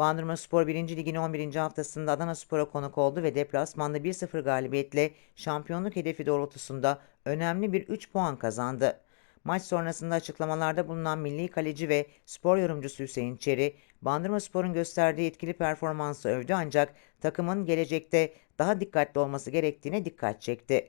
Bandırma Spor 1. Lig'in 11. haftasında Adana Spor'a konuk oldu ve deplasmanda 1-0 galibiyetle şampiyonluk hedefi doğrultusunda önemli bir 3 puan kazandı. Maç sonrasında açıklamalarda bulunan milli kaleci ve spor yorumcusu Hüseyin Çeri, Bandırma Spor'un gösterdiği etkili performansı övdü ancak takımın gelecekte daha dikkatli olması gerektiğine dikkat çekti.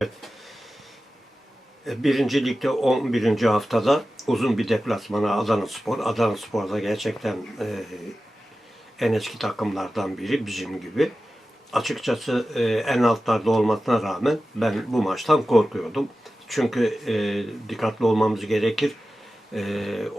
Birinci Lig'de 11. haftada uzun bir deplasmana Adana Spor. Adana Spor da gerçekten e, en eski takımlardan biri bizim gibi. Açıkçası e, en altlarda olmasına rağmen ben bu maçtan korkuyordum. Çünkü e, dikkatli olmamız gerekir. E,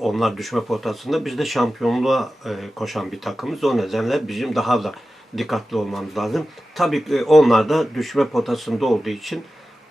onlar düşme potasında biz de şampiyonluğa e, koşan bir takımız. O nedenle bizim daha da dikkatli olmamız lazım. Tabii ki onlar da düşme potasında olduğu için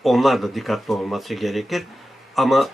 onlar da dikkatli olması gerekir. Ama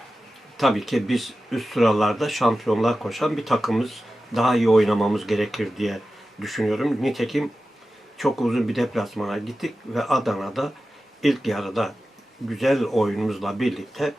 tabii ki biz üst sıralarda şampiyonluğa koşan bir takımız. Daha iyi oynamamız gerekir diye düşünüyorum. Nitekim çok uzun bir deplasmana gittik ve Adana'da ilk yarıda güzel oyunumuzla birlikte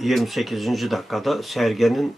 28. dakikada Sergen'in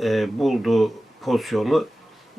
e, bulduğu pozisyonu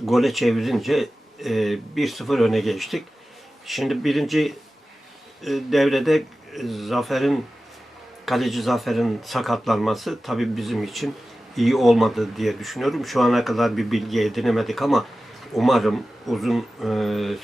gole çevirince e, 1-0 öne geçtik. Şimdi birinci e, devrede Zafer'in kaleci Zafer'in sakatlanması tabii bizim için iyi olmadı diye düşünüyorum. Şu ana kadar bir bilgi edinemedik ama umarım uzun e,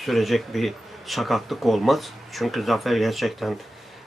sürecek bir sakatlık olmaz. Çünkü Zafer gerçekten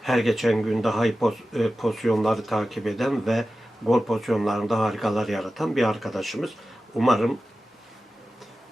her geçen gün daha iyi e, pozisyonları takip eden ve gol pozisyonlarında harikalar yaratan bir arkadaşımız. Umarım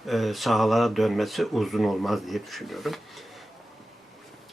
e, sahalara dönmesi uzun olmaz diye düşünüyorum.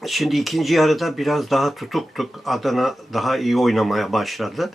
Şimdi ikinci yarıda biraz daha tutuktuk. Adana daha iyi oynamaya başladı.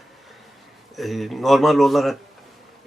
Ee, normal olarak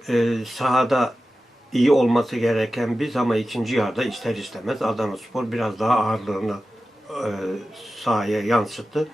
e, sahada iyi olması gereken biz ama ikinci yarıda ister istemez Adana Spor biraz daha ağırlığını e, sahaya yansıttı.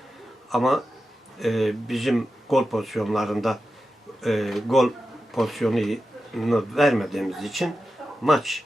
Ama e, bizim gol pozisyonlarında e, gol pozisyonunu vermediğimiz için maç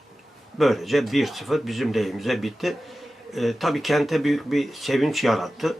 böylece 1-0 bizim lehimize bitti. E, tabii kente büyük bir sevinç yarattı.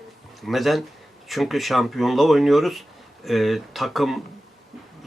Neden? Çünkü şampiyonla oynuyoruz. E, takım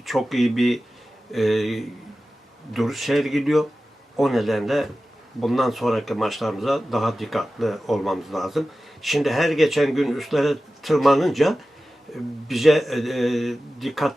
çok iyi bir e, duruş sergiliyor. O nedenle bundan sonraki maçlarımıza daha dikkatli olmamız lazım. Şimdi her geçen gün üstlere tırmanınca e, bize e, e, dikkat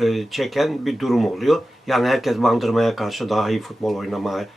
e, çeken bir durum oluyor. Yani herkes Bandırma'ya karşı daha iyi futbol oynamaya,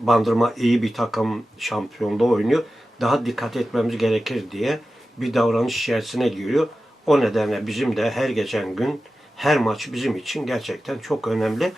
Bandırma iyi bir takım şampiyonda oynuyor. Daha dikkat etmemiz gerekir diye bir davranış içerisine giriyor. O nedenle bizim de her geçen gün her maç bizim için gerçekten çok önemli.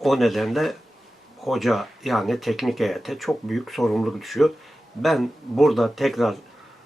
O nedenle hoca yani teknik heyete çok büyük sorumluluk düşüyor. Ben burada tekrar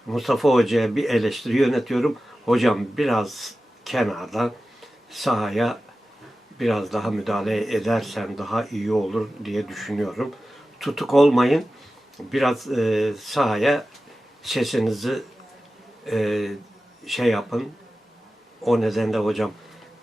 Mustafa Hoca'ya bir eleştiri yönetiyorum. Hocam biraz kenardan sahaya biraz daha müdahale edersen daha iyi olur diye düşünüyorum. Tutuk olmayın. Biraz e, sahaya sesinizi e, şey yapın. O nedenle hocam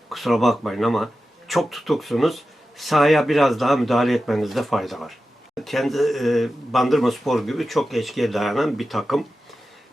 kusura bakmayın ama çok tutuksunuz. Sahaya biraz daha müdahale etmenizde fayda var. Kendi e, Bandırma Spor gibi çok eskiye dayanan bir takım.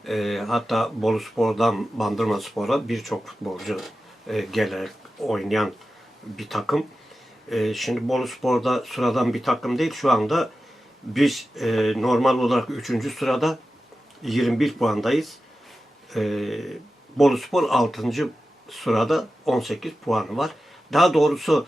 E, hatta Bolu Spor'dan Bandırma Spor'a birçok futbolcu e, gelerek oynayan bir takım. E, şimdi Bolu Spor'da sıradan bir takım değil. Şu anda biz e, normal olarak 3. sırada 21 puandayız. E, Bolu Spor 6. sırada 18 puanı var. Daha doğrusu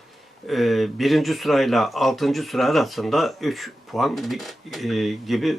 e, birinci sırayla 6. sıra arasında 3 puan e, gibi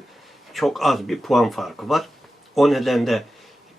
çok az bir puan farkı var. O nedenle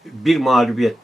bir mağlubiyet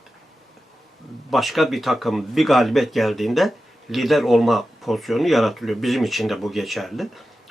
başka bir takım bir galibiyet geldiğinde lider olma pozisyonu yaratılıyor. Bizim için de bu geçerli.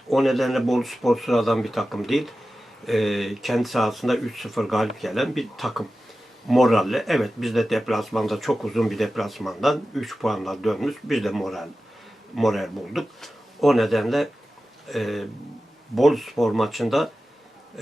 O nedenle Bolu Spor sıradan bir takım değil. Ee, kendi sahasında 3-0 galip gelen bir takım. Moralle. Evet biz de deplasmanda çok uzun bir deplasmandan 3 puanla dönmüş. Biz de moral moral bulduk. O nedenle e, Bolu Spor maçında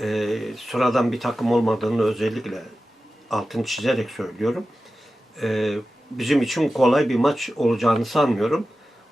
e, sıradan bir takım olmadığını özellikle altını çizerek söylüyorum. Ee, bizim için kolay bir maç olacağını sanmıyorum.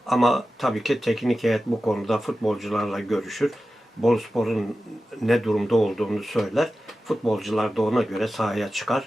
Ama tabii ki teknik heyet bu konuda futbolcularla görüşür. Boluspor'un ne durumda olduğunu söyler. Futbolcular da ona göre sahaya çıkar,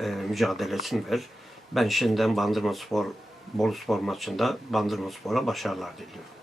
e, mücadelesini verir. Ben şimdiden Bandırma Spor, Boluspor maçında Bandırma Spor'a başarılar diliyorum.